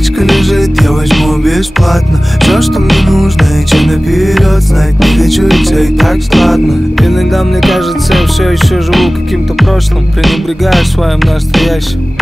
Пачка лежит, я возьму бесплатно. Все, что мне нужно, и чем наперед Знать не хочу, и все и так складно Иногда мне кажется, я все еще живу каким-то прошлым Пренебрегаю своим настоящим.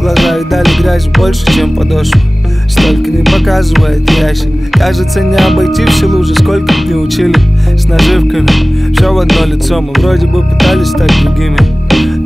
Глаза и дали грязь больше, чем подошва Столько не показывает ящик. Кажется, не обойти все лужи, сколько не учили. С наживками, все в одно лицо. Мы вроде бы пытались стать другими.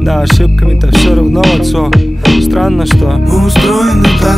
Да, ошибками-то все равно в отцов Странно, что Мы устроены так,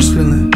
пошлины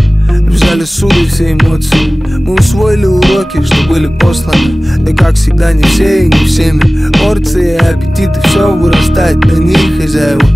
Взяли суды все эмоции. Мы усвоили уроки, что были посланы. Да как всегда не все и не всеми. Порции, аппетиты, все вырастает Да не их хозяева.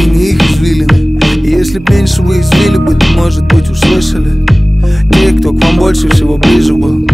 И не их извилины. И если б меньше вы извили бы, то может быть услышали. Те, кто к вам больше всего ближе был.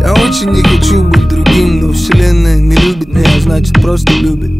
Я очень не хочу быть другим, но вселенная не любит меня, значит просто любит.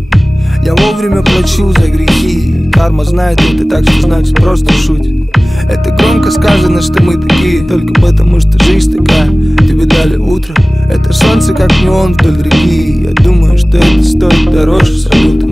Я вовремя плачу за грехи Карма знает это, так что значит просто шутит. Это сказано, что мы такие Только потому, что жизнь такая. Тебе дали утро. Это солнце, как неон вдоль реки. Я думаю, что это стоит дороже салюта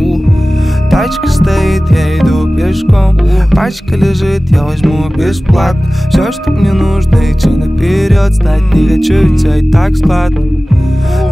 Тачка стоит, я иду пешком. Пачка лежит, я возьму бесплатно. Все, что мне нужно, идти наперед Знать не хочу, ведь все и так складно.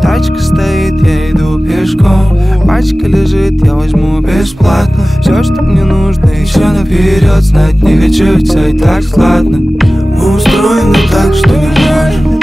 Тачка стоит, я иду пешком Пачка лежит, я возьму бесплатно. Все, что мне нужно, еще наперед Знать не хочу, все и так складно. Мы устроены так, что не можем.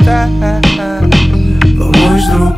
Помочь друг